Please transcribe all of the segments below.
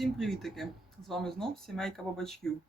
Всім привітики! З вами знов сімейка бабачків.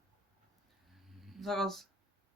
Зараз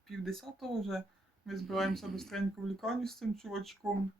пів десятого вже. Ми збираємося бистренько в лікарню з цим чувачком.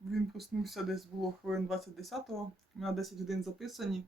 Він проснувся десь було хвилин 20 десятого. Ми на 10 годин записані.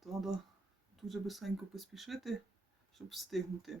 То треба дуже бистренько поспішити, щоб встигнути.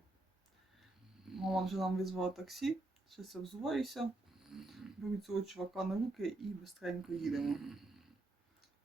Мама вже нам визвала таксі. Зараз я взуваюся. Беру цього чувака на руки і бистренько їдемо.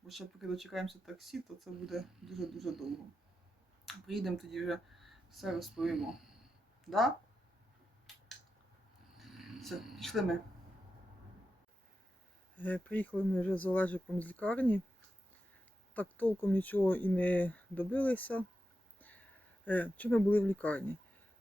Бо ще поки дочекаємося таксі, то це буде дуже-дуже довго. Приїдемо тоді вже все розповімо. Да? Все, пішли ми. Е, Приїхали ми вже з Олежиком з лікарні. Так толком нічого і не добилися. Е, Чи ми були в лікарні?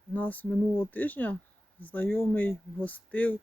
У нас минулого тижня знайомий гостив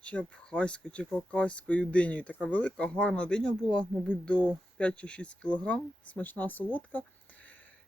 чи абхазькою, чи кавказькою динею. Така велика, гарна диня була, мабуть, до 5 чи 6 кг, смачна солодка.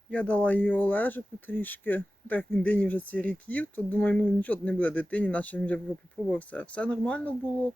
Я дала її Олежику трішки. Так як він дині вже цей рік їв, то думаю, ну нічого не буде дитині, наче він вже попробував все. Все нормально було,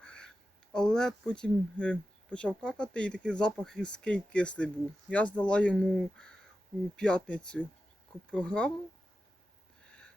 але потім е, почав какати і такий запах різкий кислий був. Я здала йому у п'ятницю програму.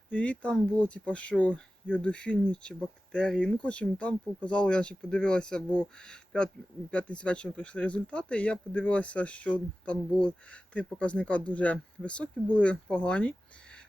І там було, типу, що йодофільні чи бактерії. Ну, коротше, там показали, я ще подивилася, бо п'ят... п'ятницю вечором прийшли результати, і я подивилася, що там було три показника дуже високі, були погані.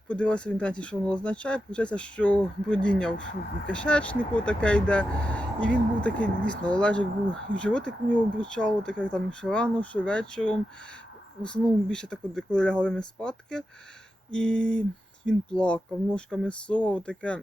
Подивилася в інтернеті, що воно означає. Получається, що бродіння в кишечнику таке йде. І він був такий, дійсно, Олежик був і животик у нього бручало, таке там що рано, що вечором. В основному більше так, коли лягали ми спадки. І він плакав, ножками совав, таке.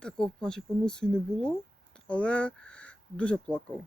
Такого наче поносу і не було, але дуже плакав.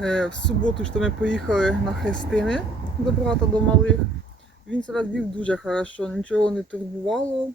Е, В суботу що ми поїхали на хрестини до брата до малих. Він себе вів дуже хорошо, нічого не турбувало.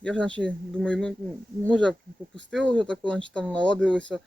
Я вже наче думаю, ну може попустило вже так, наче там наладилося.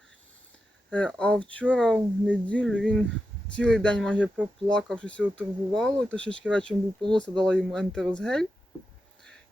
Е, А вчора в неділю він цілий день майже проплакав, щось його турбувало. Трошечки вечором був понос, дала йому ентерозгель.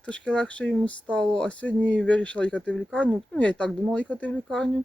Трошки легше йому стало. А сьогодні вирішила їхати в лікарню. Ну, я і так думала їхати в лікарню.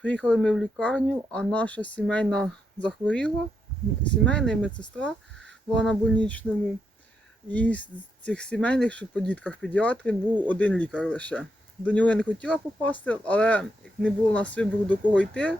Приїхали ми в лікарню, а наша сімейна захворіла. Сімейна і медсестра була на больничному. І з цих сімейних, що по дітках педіатрів, був один лікар лише. До нього я не хотіла попасти, але не було у нас вибору до кого йти,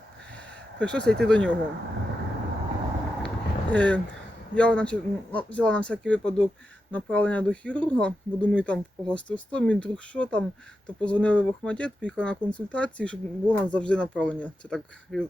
прийшлося йти до нього. Я наче, взяла на всякий випадок направлення до хірурга, бо думаю, там по гастростомі, вдруг що там, то позвонили в Охмадєт, поїхала на консультації, щоб було нам завжди направлення. Це так е,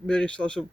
вирішила, щоб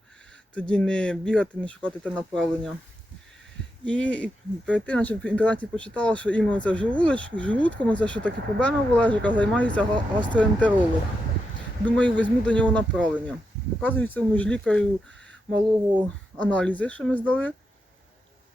тоді не бігати, не шукати те направлення. І перед тим, наче в інтернеті почитала, що іменно це желудком, це що такі проблеми в Олежика, займається га- гастроентеролог. Думаю, візьму до нього направлення. Показую цьому ж лікарю малого аналізи, що ми здали.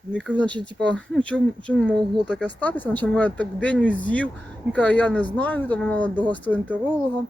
Не кажу, значить, типа, ну чому, чому могло таке статися? Наче мене так день з'їв. Він каже, я не знаю, там вона до гастроентеролога.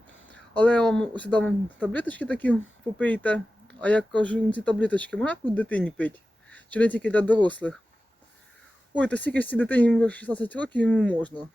Але я вам сюди вам таблеточки такі попийте. А я кажу, ну ці таблеточки можна дитині пити? Чи не тільки для дорослих? Ой, то стільки цій дитині вже 16 років йому можна.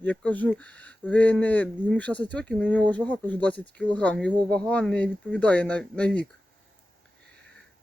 Я кажу, ви не йому 16 років, на нього ж вага кажу 20 кг, його вага не відповідає на, на вік.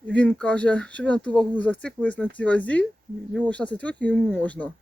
Він каже, що ви на ту вагу зациклились на цій вазі, його 16 років йому можна.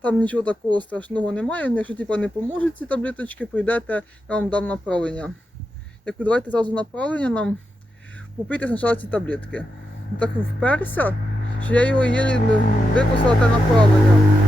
Там нічого такого страшного немає. Якщо типу, не поможуть ці таблеточки, прийдете, я вам дам направлення. Я кажу, давайте зразу направлення нам попийте спочатку ці таблетки. Так вперся, що я його єлі випустила те направлення.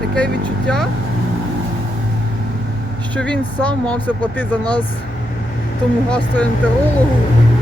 Таке відчуття, що він сам мався платити за нас тому гастроентерологу.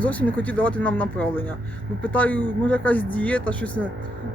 Зовсім не хотів давати нам направлення. Ну, питаю, може якась дієта, щось.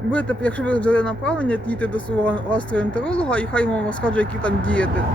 Будете, якщо ви взяли направлення, їдьте до свого гастроентеролога і хай вам розкаже, які там дієти.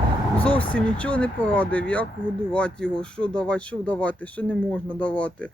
Зовсім нічого не порадив, як годувати його, що давати, що давати, що не можна давати.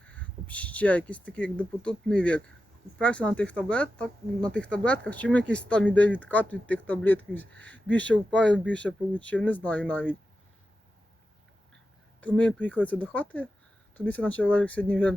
Ще якийсь такий як допотопний вік. Вперся на тих таблетках, на тих таблетках, чим якийсь там іде відкат від тих таблетків, більше впарив, більше отримав, не знаю навіть. То ми приїхали це до хати. Туди наче Олежик сьогодні вже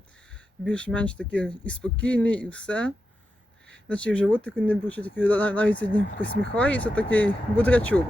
більш-менш такий і спокійний, і все. Наче в животику не бручить, такий навіть сьогодні посміхається, такий бодрячок.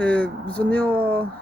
Е, Дзвонила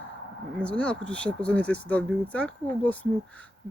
не дзвонила, хочу ще позвонити сюди в Білу церкву обласну,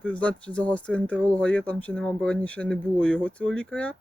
знати, чи за гастроентеролога є там, чи нема, бо раніше не було його цього лікаря.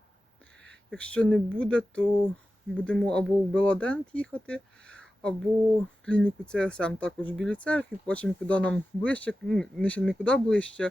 Якщо не буде, то будемо або в Беладент їхати, або клініку ЦСМ також в Білій церкві. Побачимо, куди нам ближче, ну, не ще не куди ближче,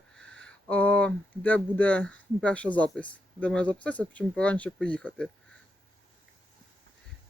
а де буде перша запис, де має записатися, чим пораніше поїхати.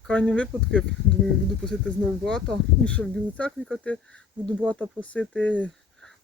В крайньому випадку, думаю, буду просити знову брата, ну, щоб в Білу церкву їхати, буду брата просити,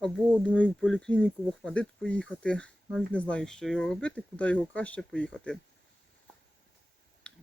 або думаю, в поліклініку в Охмадит поїхати. Навіть не знаю, що його робити, куди його краще поїхати.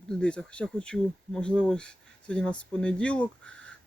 Дивіться, хоча хочу, можливо, сьогодні у нас понеділок,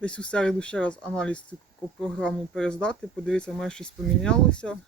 десь у середу ще раз аналіз цю програму перездати, подивитися, може щось помінялося.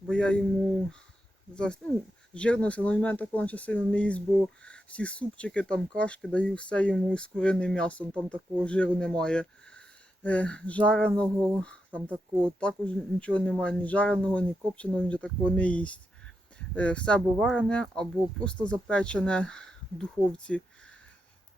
Бо я йому зараз, ну, жирного сильного мене такого наче не їсть, бо всі супчики, там кашки даю все йому з куриним м'ясом, там такого жиру немає. Е, жареного, там такого також нічого немає, ні жареного, ні копченого, він же такого не їсть. Е, все або варене, або просто запечене в духовці.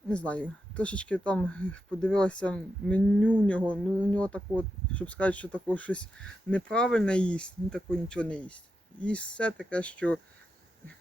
Не знаю, трошечки там подивилася меню в нього, ну у нього такого, щоб сказати, що такого щось неправильне їсть, ну такого нічого не їсть. Їсть все таке, що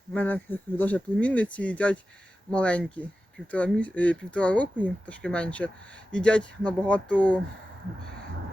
в мене навіть племінниці їдять маленькі, півтора, міс... е, півтора року їм трошки менше, їдять набагато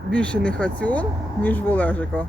більше не раціон, ніж в Олежика.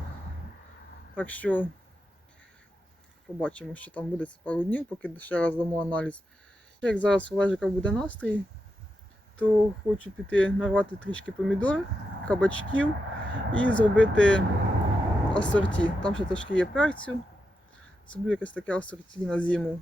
Так що побачимо, що там буде це пару днів, поки ще раз дамо аналіз. Як зараз у Олежика буде настрій, то хочу піти нарвати трішки помідор, кабачків і зробити асорті. Там ще трошки є перцю. Зроблю якесь таке асорті на зиму.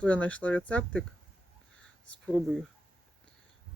То я знайшла рецептик. Спробую.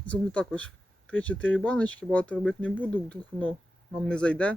Зроблю також 3-4 баночки, багато робити не буду, вдруг воно нам не зайде.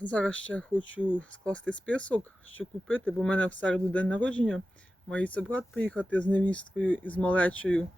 Зараз ще хочу скласти список, що купити, бо в мене в середу день народження. Мається брат приїхати з невісткою і з малечою.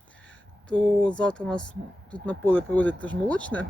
То завтра нас тут на поле привозять теж молочне.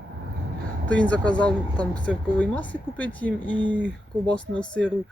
То він заказав там сиркової маси купити їм і ковбасного сиру.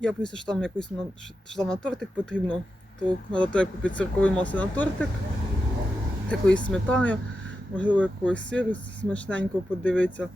Я боюся, що там якось на, що там на тортик потрібно, то треба треба купити сиркової маси на тортик, якоїсь сметани, можливо, якогось сиру смачненького подивитися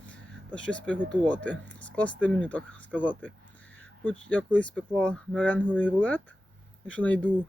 та щось приготувати. Скласти меню, так сказати. Хоч я колись пекла меренговий рулет. Якщо знайду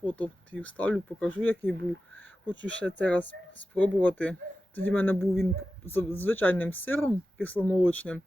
фото, то їх вставлю, покажу, який був. Хочу ще цей раз спробувати. Тоді в мене був він з звичайним сиром кисломолочним.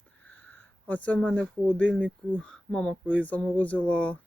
А це в мене в холодильнику мама колись заморозила,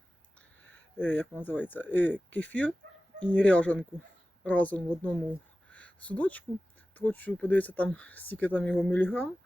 е, як називається, е, кефір і ряжанку разом в одному судочку. Хочу подивитися там, скільки там його міліграм.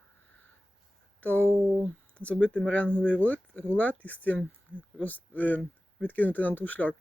То зробити меренговий рулет, рулет і з цим роз, е, відкинути на друшляк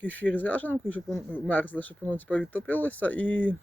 кефір з ряжанкою, щоб воно мерзло, щоб воно типу, відтопилося. І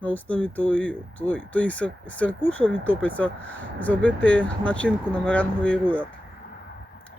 на основі тої, тої, тої сирку, що відтопиться, зробити начинку на меренговий рулет.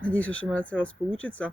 Надіюся, що в мене це раз вийде.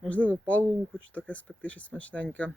Можливо, палову хочу таке спекти щось смачненьке.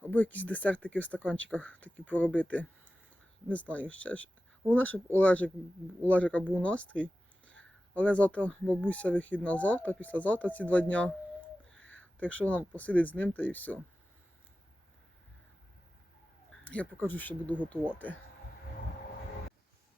Або якісь десертики в стаканчиках такі поробити. Не знаю, ще. Головне, щоб Олежик, Олежика був настрій. Але завтра бабуся вихідна завтра, післязавтра ці два дня. Так що вона посидить з ним та і все. Я покажу, що буду готувати.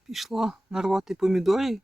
Пішла нарвати помідорів.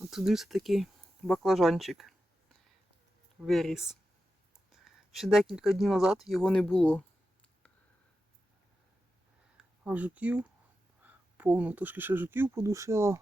От туди все такий баклажанчик виріс. Ще декілька днів назад його не було. А жуків повно, трошки ще жуків подушила.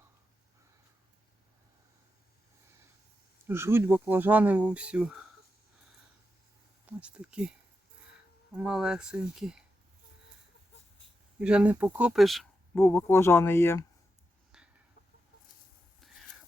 Жруть баклажани вовсю. Ось такі малесенькі. І вже не покропиш, бо баклажани є.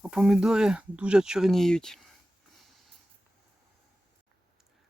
А помідори дуже чорніють.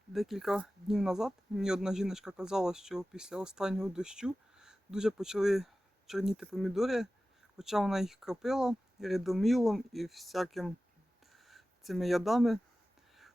Декілька днів назад мені одна жіночка казала, що після останнього дощу дуже почали чорніти помідори, хоча вона їх кропила редомілом, і всяким цими ядами,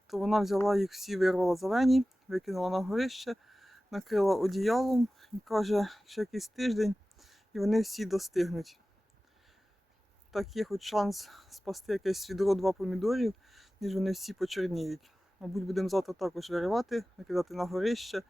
то вона взяла їх всі, вирвала зелені, викинула на горище, накрила одіялом і каже, ще якийсь тиждень, і вони всі достигнуть. Так є хоч шанс спасти якесь відро два помідорів, ніж вони всі почорніють. Мабуть, будемо завтра також виривати, накидати на горище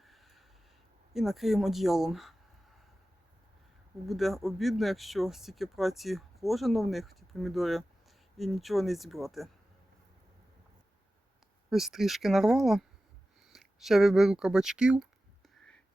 і накриємо одіялом. Буде обідно, якщо стільки праці вложено в них, ті помідори, і нічого не зібрати. Ось трішки нарвала. Ще виберу кабачків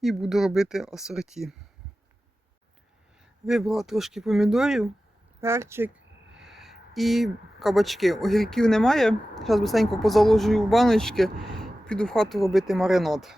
і буду робити асорті. Вибрала трошки помідорів, перчик і кабачки. Огірків немає. Зараз быстренько позаложую в баночки, піду в хату робити маринад.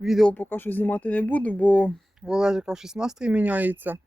Відео поки що знімати не буду, бо в Олежика настрій міняється,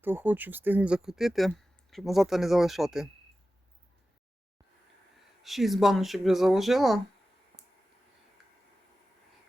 то хочу встигнути закрутити, щоб на завтра не залишати. Шість баночок вже заложила.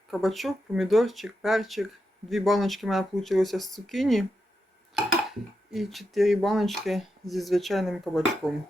Кабачок, помідорчик, перчик. Дві баночки в мене вийшло з цукіні. І чотири баночки зі звичайним кабачком.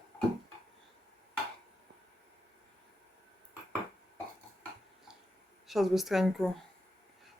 Зараз быстренько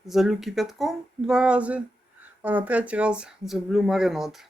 залю кипятком два рази, а на третій раз зроблю маринад.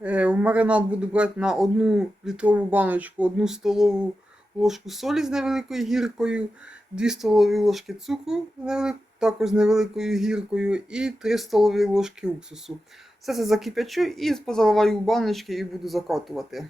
Е, В маринад буду брати на одну літрову баночку, одну столову ложку солі з невеликою гіркою, 2 столові ложки цукру також з невеликою гіркою і 3 столові ложки уксусу. Все це закипячу і позаливаю в баночки і буду закатувати.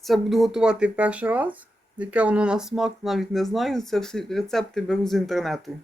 Це буду готувати перший раз. Яке воно на смак, навіть не знаю. Це всі рецепти беру з інтернету.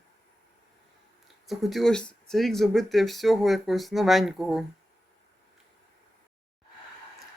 Захотілося цей рік зробити всього якогось новенького.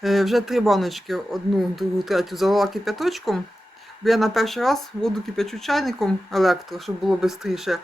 Е, Вже три баночки, одну, другу, третю залила кип'яточком. Бо я на перший раз воду кип'ячу чайником електро, щоб було швидше.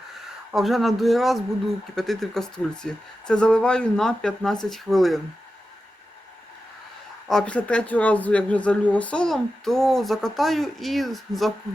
А вже на другий раз буду кип'ятити в каструльці. Це заливаю на 15 хвилин. А після третього разу, як вже залю розсолом, то закатаю і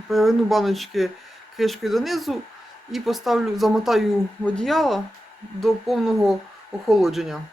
переверну баночки кришкою донизу і поставлю, замотаю в одіяло до повного охолодження.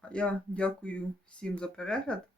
А я дякую всім за перегляд.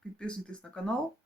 Підписуйтесь на канал,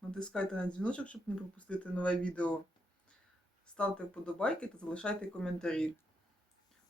натискайте на дзвіночок, щоб не пропустити нове відео. Ставте вподобайки та залишайте коментарі.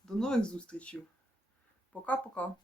До нових зустрічей. Пока-пока.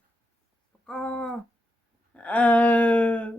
Пока. Е,